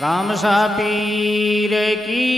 राम सा पीर की।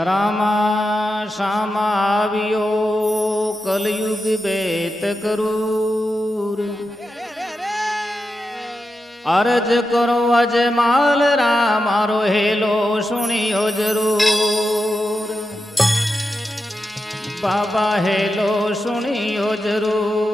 रामा श्यामावियो कलयुग बेत करूर। अर्ज़ करो अजमाल राम मारो हेलो सुनियो ज़रूर। बाबा हेलो सुनियो ज़रूर।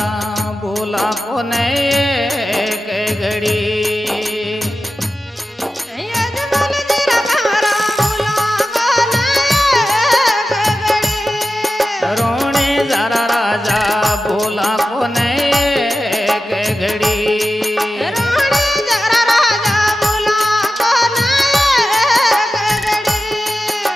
राम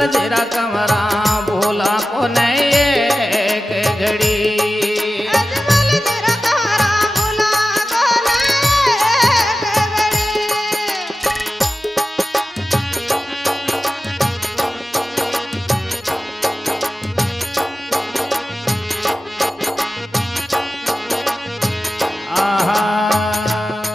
अजमल जरा कमरा।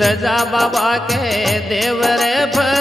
दजा बाबा के देवरे भरो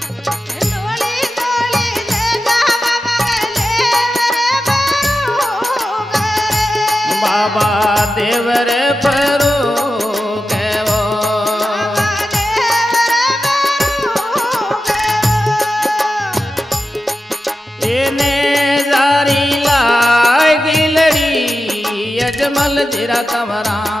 कमरा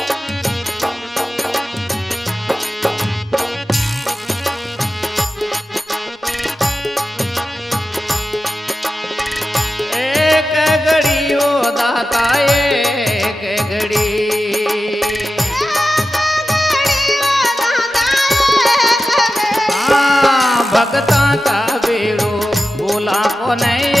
का बेड़ो बोला को एक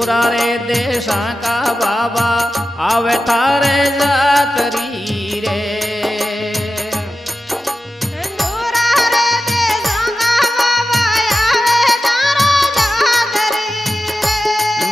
दूरा रे देशा का बाबा आवे थारे जातरी रे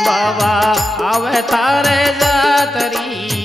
बाबा आवे थारे जातरी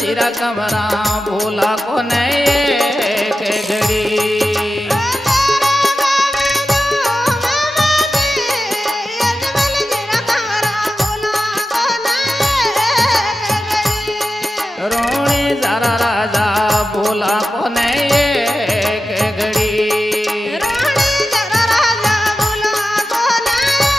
जीरा कमरा भोला को नए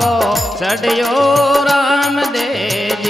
में बाबो राम देव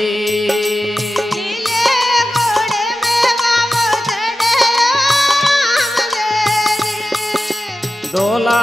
डोला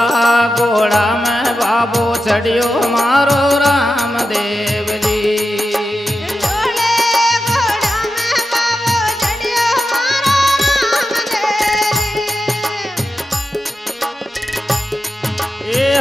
घोड़ा में बाबो चढ़ियो मारो राम देव जी डोले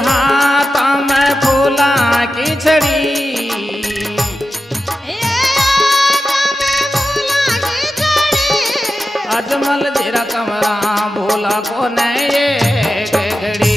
चढ़ी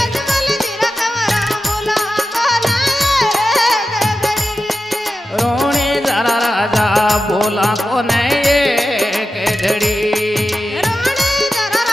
अजमल तेरा कमरा भोला को ये घड़ी रोणी जरा राजा भोला को ये घड़ी जरा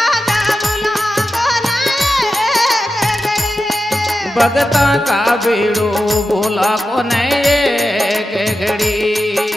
भगता का बीड़ू भोला को ये घड़ी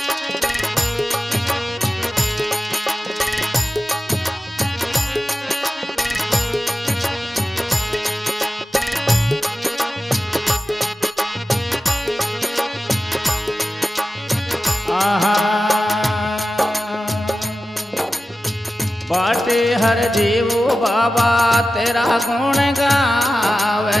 बाटे हर जीव बाबा तेरा गुण गावे।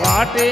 बाटे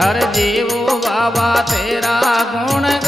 हर जीव बाबा तेरा गुण गावे।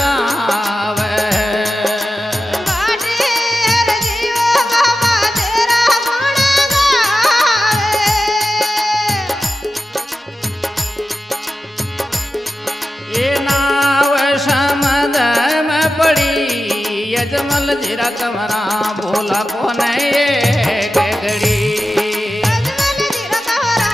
जीरा कमरा भोला कौन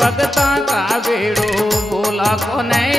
भगता का बेड़ो भोला कौन ये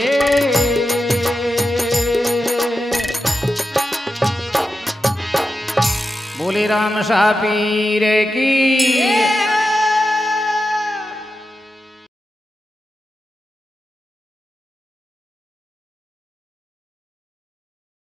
घड़ी रे बोले राम शाह पीर की